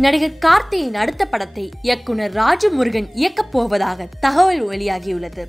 நடிகர் கார்த்தியின் அடுத்த படத்தை இயக்குனர் ராஜமுருகன் இயக்கப் போவதாக தகவல் வெளியாகியுள்ளது.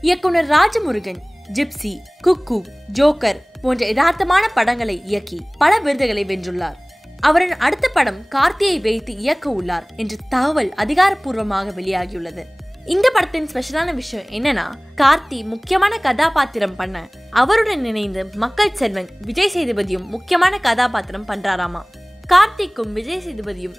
இயக்குனர் ராஜமுருகன் ஜிப்சி குக்கு ஜோக்கர் போன்ற யதார்த்தமான படங்களை இயக்கி பல விருதுகளை வென்றுள்ளார். அவரின் அடுத்த படம் கார்த்தியை வைத்து இயக்க உள்ளார் என்ற தகவல் அதிகாரப்பூர்வமாக வெளியாகியுள்ளது. இந்த படத்தின் ஸ்பெஷலான விஷயம் என்னன்னா கார்த்தி முக்கியமான கதாபாத்திரம் பண்ண அவருடன் இணைந்து மக்கள் செல்வன் விஜய் சேதுபதியும் முக்கியமான கதாபாத்திரம் பண்றாராமா. கார்த்திக்கும் விஜய் சேதுபதியும்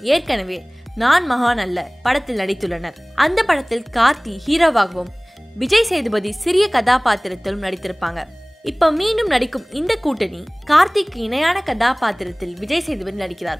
ஏற்கனவே நான் மகான் அல்ல படத்தில் நடித்துள்ளனர். அந்த படத்தில் கார்த்தி ஹீரோவாகவும் விஜய் சேதுபதி சிறிய கதாபாத்திரத்திலும் நடித்திருப்பாங்க. இப்ப மீண்டும் நடிக்கும் இந்த கூட்டணி கார்த்திக்கு இணையான கதாபாத்திரத்தில் விஜய் சேதுபதி நடிக்கிறார்.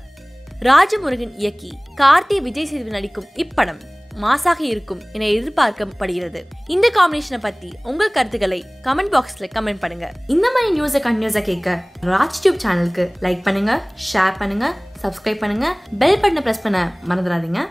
ராஜமுருகன் இயக்கி கார்த்தி விஜய் சேதுபதி நடிக்கும் இப்படம் மாசாக இருக்கும் என எதிர்பார்க்கப்படுகிறது. இந்த காம்பினேஷனை பத்தி உங்கள் கருத்துக்களை கமெண்ட் பாக்ஸ்ல கமெண்ட் பண்ணுங்க. இந்த மாதிரி நியூஸை கண்டினியூஸா கேட்க ராஜ் டியூப் சேனலுக்கு லைக் பண்ணுங்க ஷேர் பண்ணுங்க சப்ஸ்கிரைப் பண்ணுங்க பெல் பட்டனை பிரஸ் பண்ண மறந்துடாதீங்க.